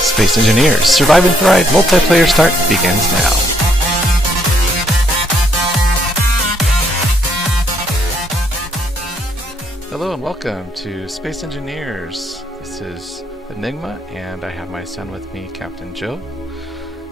Space Engineers Survive and Thrive multiplayer start begins now. Hello and welcome to Space Engineers. This is Enigma and I have my son with me, Captain Joe.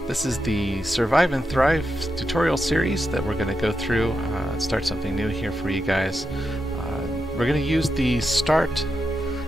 This is the Survive and Thrive tutorial series that we're going to go through, uh, start something new here for you guys. Uh, we're going to use the START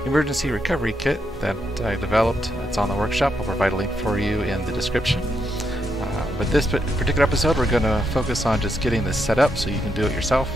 emergency recovery kit that I developed. It's on the workshop. I'll provide a link for you in the description. Uh, but this particular episode, we're going to focus on just getting this set up so you can do it yourself.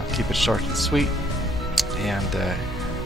Uh, keep it short and sweet. And uh,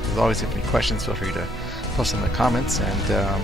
as always, if you have any questions, feel free to post in the comments and um,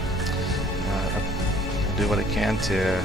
uh, do what I can to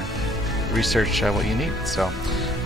research uh, what you need. So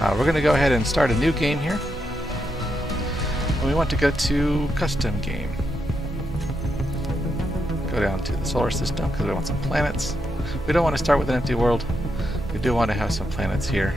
uh, we're going to go ahead and start a new game here. And we want to go to custom game go down to the solar system because we want some planets. We don't want to start with an empty world. We do want to have some planets here.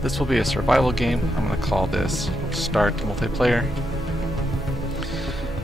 This will be a survival game. I'm going to call this Start Multiplayer.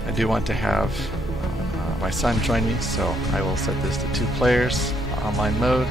I do want to have uh, my son join me, so I will set this to two players, online mode.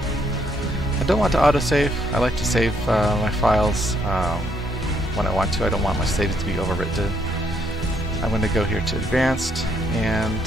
I don't want to autosave. I like to save uh, my files um, when I want to. I don't want my saves to be overwritten. I'm going to go here to advanced and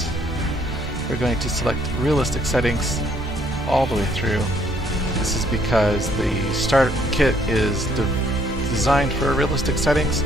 we're going to select realistic settings all the way through. This is because the start kit is de designed for realistic settings.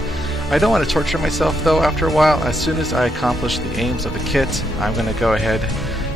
I don't want to torture myself though after a while. As soon as I accomplish the aims of the kit, I'm going to go ahead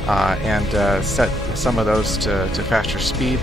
uh, and uh, set some of those to, to faster speed.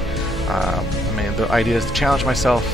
Um, I mean, the idea is to challenge myself,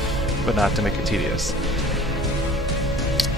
but not to make it tedious.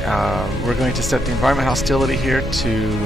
Uh, we're going to set the environment hostility here to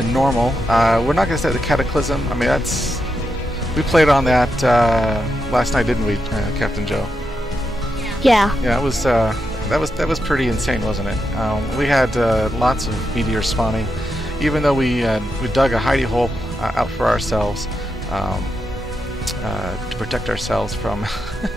to normal. Uh, we're not going to set the Cataclysm. I mean, that's... We played on that uh, last night, didn't we, uh, Captain Joe? Yeah. Yeah, it was... Uh, that was that was pretty insane, wasn't it? Um, we had uh, lots of meteors spawning. Even though we uh, we dug a hidey hole out for ourselves um, to protect ourselves from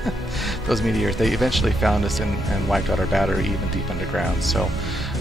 those meteors, they eventually found us and, and, wiped out our battery even deep underground. So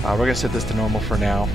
we're going to set this to normal for now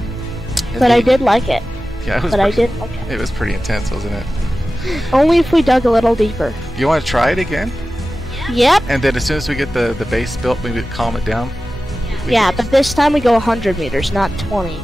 but I did like it. Yeah, it was. But pretty, I did like it. It was pretty intense, wasn't it? Only if we dug a little deeper. You want to try it again? Yep. And then as soon as we get the the base built, maybe calm it down. Yeah, but this time we go 100 meters, not 20.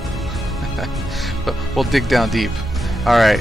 but we'll dig down deep. All right.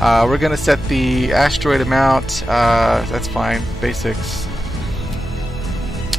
Uh, we're gonna set the asteroid amount. Uh, that's fine. Basics.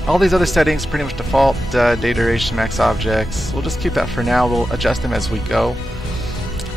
All these other settings pretty much default, uh, data duration, max objects. We'll just keep that for now. We'll adjust them as we go.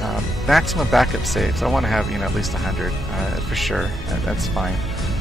Um, maximum backup saves. I want to have you know at least 100 uh, for sure. that's fine.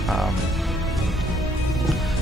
Um,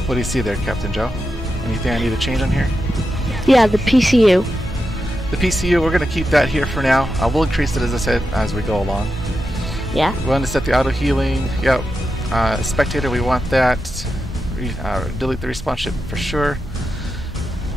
what do you see there, Captain Joe? Anything I need to change on here? Yeah, the PCU. The PCU, we're going to keep that here for now. Uh, we'll increase it, as I said, as we go along. Yeah. We want to set the auto healing. Yep. Uh, spectator, we want that uh, delete the respawn ship for sure.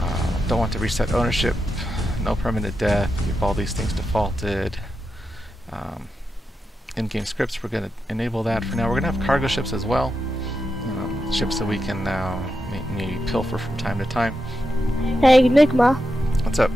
Uh, don't want to reset ownership. No permanent death. Keep all these things defaulted. Um, in-game scripts, we're going to enable that for now. We're going to have cargo ships as well. You know, ships that we can now maybe pilfer from time to time. Hey, Enigma. What's up?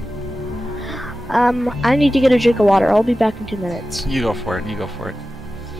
Um, I need to get a drink of water. I'll be back in two minutes. You go for it. You go for it.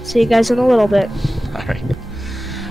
See you guys in a little bit. All right.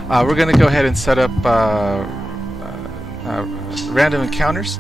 Uh, we're going to go ahead and set up uh, uh, uh random encounters,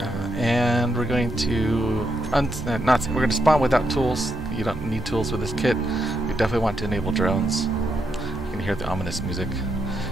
uh, and we're going to uh, not we're going to spawn without tools. You don't need tools with this kit. We definitely want to enable drones. You can hear the ominous music,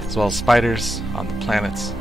as well as spiders on the planets.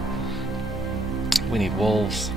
We need wolves.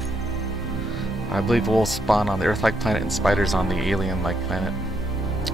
I believe wolves spawn on the Earth-like planet and spiders on the alien-like planet.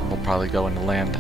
We'll probably go into land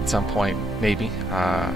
at some point, maybe. Uh,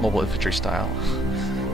mobile infantry style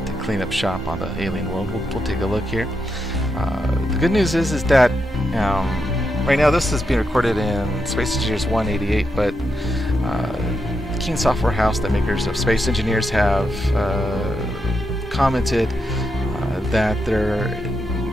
to clean up shop on the alien world. We'll, we'll take a look here. Uh, the good news is is that um, right now this is being recorded in Space Engineers 188, but uh, Keen Software House, the makers of Space Engineers, have uh, commented uh, that their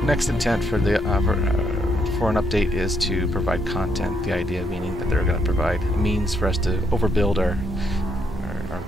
next intent for the uh, for, uh, for an update is to provide content. The idea meaning that they're going to provide means for us to overbuild our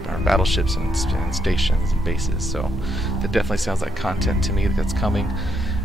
our, battleships and, and, stations and bases. So that definitely sounds like content to me that's coming.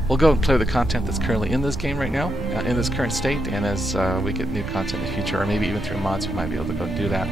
We'll go and play with the content that's currently in this game right now, uh, in this current state, and as uh, we get new content in the future, or maybe even through mods, we might be able to go do that.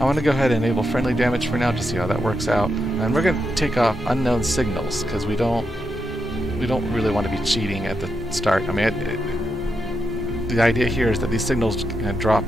I want to go ahead and enable friendly damage for now to see how that works out. And we're going to take off unknown signals because we don't we don't really want to be cheating at the start. I mean, it, it, the idea here is that these signals drop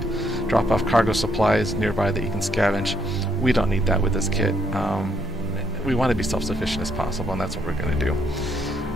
drop off cargo supplies nearby that you can scavenge. We don't need that with this kit. Um, we want to be self-sufficient as possible, and that's what we're going to do.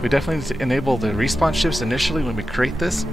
We definitely need to enable the respawn ships initially when we create this,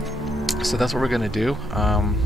so that's what we're going to do. Um,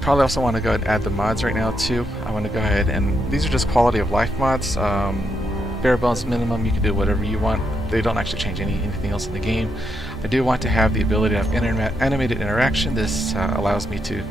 probably also want to go ahead and add the mods right now too. I want to go ahead and these are just quality of life mods. Um, bare bones minimum, you can do whatever you want. They don't actually change any anything else in the game. I do want to have the ability to have animated interaction. This uh, allows me to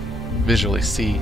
visually see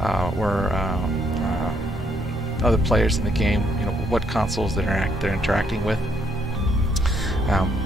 uh, where um, uh, other players in the game, you know, what consoles they're, interact they're interacting with. Um,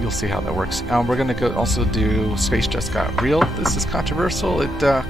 you'll see how that works. Um, we're going to also do Space Just Got Real. This is controversial. It uh,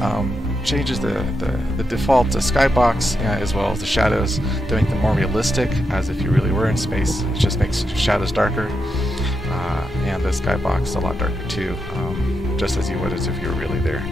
um, changes the, the, the, default to skybox uh, as well as the shadows to make them more realistic as if you really were in space. It just makes shadows darker uh, and the skybox a lot darker too, um, just as you would as if you were really there.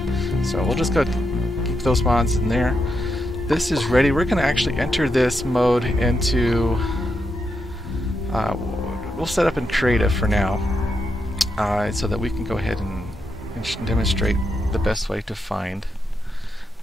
So we'll just go keep those mods in there. This is ready. We're going to actually enter this mode into uh, we'll set up in creative for now uh, so that we can go ahead and, and demonstrate the best way to find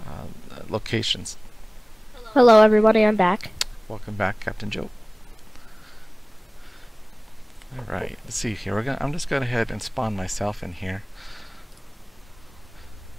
uh, locations. Hello everybody, I'm back. Welcome back, Captain Joe. Alright, let's see here. We're gonna I'm just gonna head and spawn myself in here.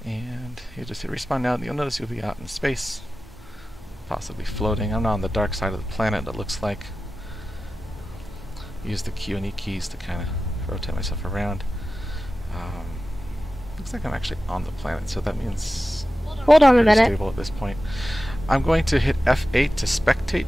And you just hit respawn now, and you'll notice you'll be out in space. Possibly floating. I'm not on the dark side of the planet, it looks like use the Q and E keys to kind of rotate myself around. Um, looks like I'm actually on the planet, so that means hold on a minute. Stable at this point. I'm going to hit F8 to spectate,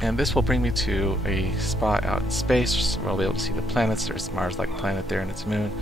and this will bring me to a spot out in space where I'll be able to see the planets. There's Mars-like planet there and its moon,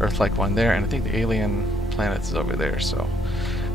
Earth-like one there, and I think the alien planet is over there. So.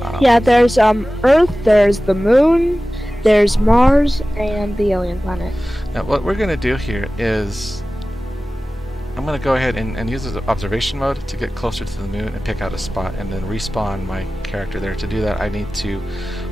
Um, yeah, there's um Earth, there's the moon, there's Mars and the alien planet. Now what we're going to do here is I'm going to go ahead and, and use the observation mode to get closer to the moon and pick out a spot and then respawn my character there. To do that I need to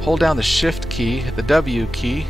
hold down the shift key, the W key,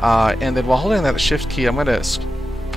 uh, and then while holding that shift key I'm going to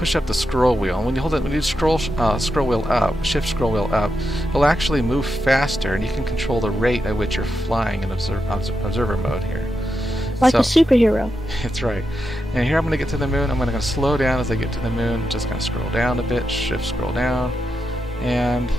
push up the scroll wheel. And when you hold it, when you scroll uh, scroll wheel up, shift scroll wheel up, it'll actually move faster, and you can control the rate at which you're flying in observer, observer mode here. Like so, a superhero. That's right. And here I'm going to get to the moon. I'm going to slow down as I get to the moon. Just going to scroll down a bit, shift scroll down. And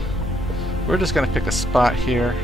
we're just going to pick a spot here.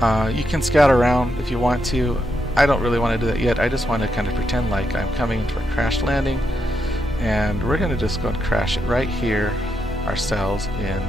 Uh, you can scout around if you want to. I don't really want to do that yet. I just want to kind of pretend like I'm coming into a crash landing. And we're going to just go and crash it right here ourselves in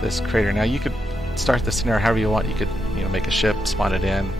this crater. Now you could start the scenario however you want. You could you know make a ship, spawn it in,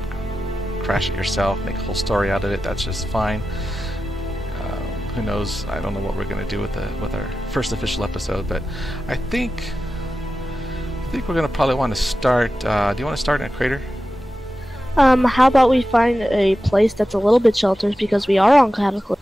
crash it yourself, make a whole story out of it. That's just fine. Uh, who knows? I don't know what we're going to do with the with our first official episode, but I think I think we're going to probably want to start. Uh, do you want to start in a crater? Um, how about we find a place that's a little bit sheltered because we are on Cataclysm,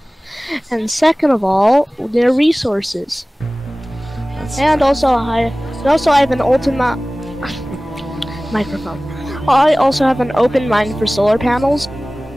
and second of all, their resources. That's and also I also I have an ultimate microphone. I also have an open mind for solar panels.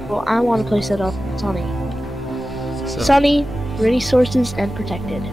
Well, I want to place it up sunny. So. Sunny, resources, and protected.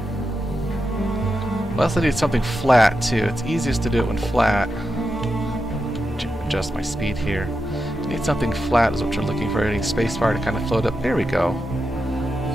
We also need something flat too. It's easiest to do it when flat. Adjust my speed here. Need something flat is what you're looking for. Any spacebar to kind of float up. There we go.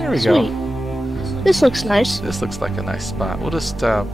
There we Sweet. go. This looks nice. This looks like a nice spot. We'll just uh,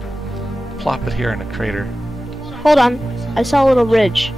plop it here in a crater. Hold on. I saw a little ridge.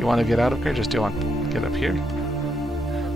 You want to get out of here? Just do you want to get up here?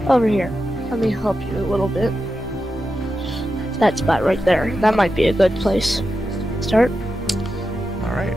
Over here. Let me help you a little bit. That spot right there. That might be a good place. Start. Alright.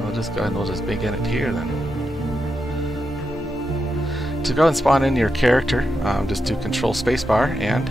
We'll just go and we'll just begin it here then. To go and spawn in your character, um, just do control spacebar and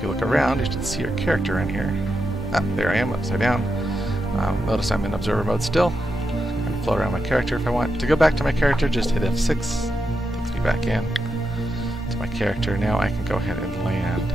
if you look around, you should see your character in here. Ah, there I am, upside down. Um, notice I'm in observer mode still I can float around my character if I want. To go back to my character, just hit F6. Takes me back in to my character. Now I can go ahead and land.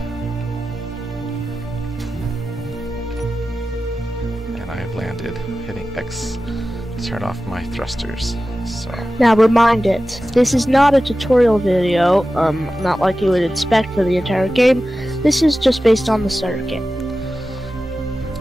And I have landed, hitting X turn off my thrusters. So Now remind it, this is not a tutorial video, um, not like you would expect for the entire game. This is just based on the starter kit.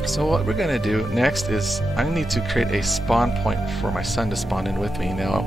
So what we're gonna do next is I need to create a spawn point for my son to spawn in with me now.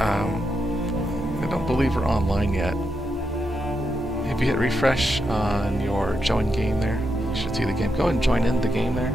Um, I don't believe we're online yet. If you hit refresh on your join game there, you should see the game. Go and join in the game there.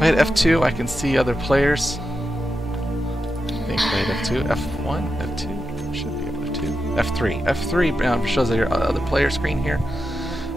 I hit F2, I can see other players. I think I hit F2, F1, F2, should be F2, F3. F3 um, shows your other player screen here.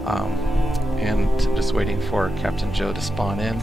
Um, and just waiting for Captain Joe to spawn in.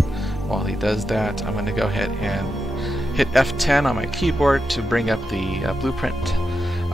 While he does that, I'm going to go ahead and hit F10 on my keyboard to bring up the uh, blueprint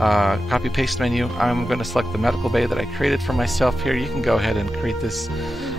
uh, copy paste menu. I'm going to select the medical bay that I created for myself here. You can go ahead and create this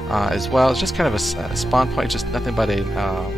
uh, as well. It's just kind of a, a, spawn point, just nothing but a, um,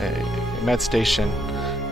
a med station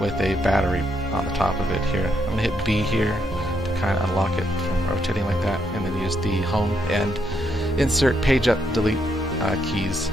with a battery on the top of it here. I'm going to hit B here to kind of unlock it from rotating like that, and then use the home and insert page up delete uh, keys.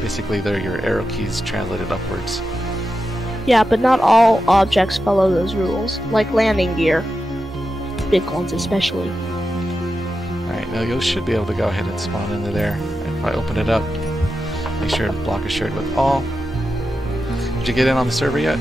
Basically, they're your arrow keys translated upwards. Yeah, but not all objects follow those rules, like landing gear. Big ones especially. Alright, now you should be able to go ahead and spawn into there. If I open it up, make sure block is shared with all. Did you get in on the server yet?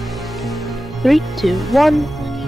Three, two, one,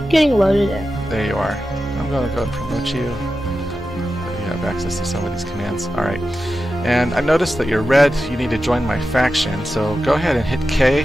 getting loaded in. There you are. I'm going to go and promote you. You have access to some of these commands. Alright. And I noticed that you're red. You need to join my faction. So go ahead and hit K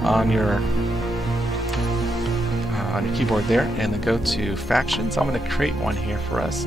on your uh, on your keyboard there, and then go to factions. I'm going to create one here for us.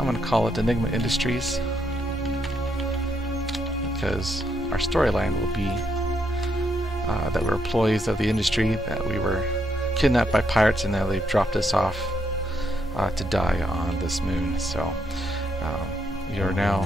I'm going to call it Enigma Industries because our storyline will be uh, that we're employees of the industry, that we were kidnapped by pirates, and now they've dropped us off uh, to die on this moon. So um, you're now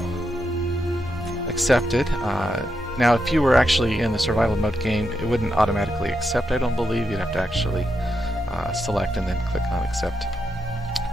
accepted. Uh, now, if you were actually in the survival mode game, it wouldn't automatically accept, I don't believe. You'd have to actually uh, select and then click on accept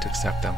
to accept them.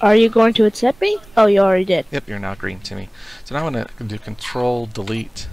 Are you going to accept me? Oh, you already did. Yep, you're now green to me. So now I'm going to do control delete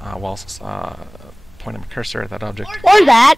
uh, while uh, pointing my cursor at that object. Or that!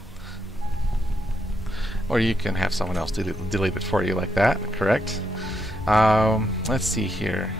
Or you can have someone else do delete it for you like that, correct? Um, let's see here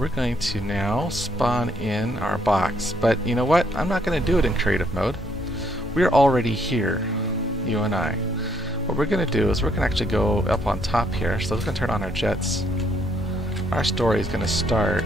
we're going to now spawn in our box. But you know what? I'm not going to do it in creative mode. We're already here, you and I. What we're going to do is we're going to actually go up on top here. So we're going to turn on our jets. Our story is going to start.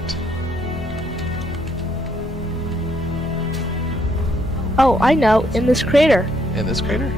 Oh, I know. In this crater. In this crater?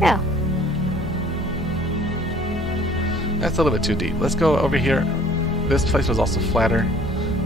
Yeah. That's a little bit too deep. Let's go over here this place was also flatter.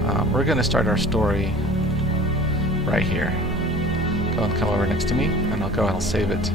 Um, we're going to start our story right here. Go and come over next to me, and I'll go and I'll save it.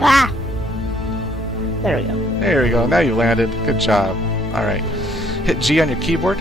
Ah! There we go. There we go. Now you landed. Good job. Alright. Hit G on your keyboard,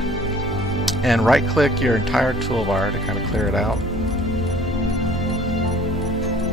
and right-click your entire toolbar to kind of clear it out.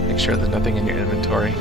Make sure there's nothing in your inventory.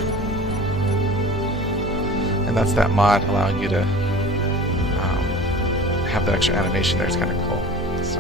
And that's that mod allowing you to have that extra animation there. It's kind of cool. So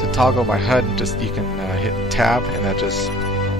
to toggle my HUD, just you can uh, hit Tab, and that just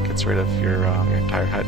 gets rid of your uh, your entire HUD.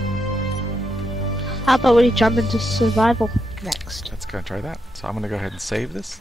How about we jump into survival next? Let's go and try that. So I'm going to go ahead and save this.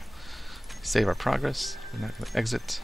Save our progress. We're not going to exit.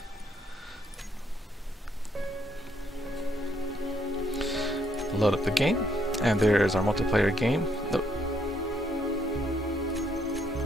Load up the game, and there's our multiplayer game. Nope.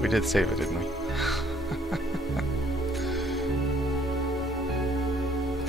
We did save it, didn't we?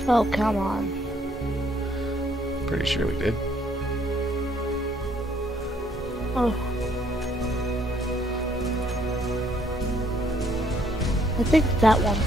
oh, come on. Pretty sure we did. Oh. I think that one.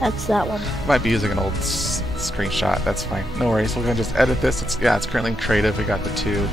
That's that one. Might be using an old screenshot. That's fine. No worries. We're gonna just edit this. It's yeah. It's currently creative. We got the two.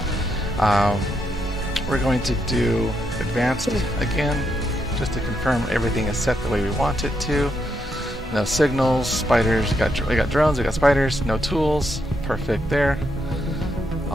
Um, we're going to do advanced again, just to confirm everything is set the way we want it to. No signals, spiders, we got, we got drones, we got spiders, no tools, perfect there.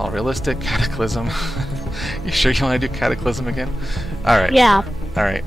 All realistic, cataclysm. you sure you want to do Cataclysm again? Alright. Yeah. Alright.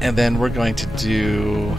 And then we're going to do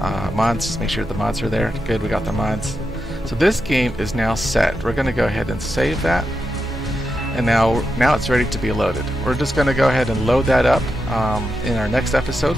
uh, mods. Just make sure the mods are there. Good, we got the mods. So this game is now set. We're going to go ahead and save that. And now, now it's ready to be loaded. We're just going to go ahead and load that up um, in our next episode.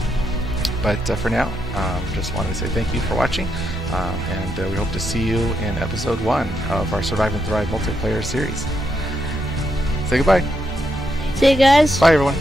But uh, for now, um, just wanted to say thank you for watching. Um, and uh, we hope to see you in episode one of our Survive and Thrive multiplayer series. Say goodbye. See you guys. Bye, everyone.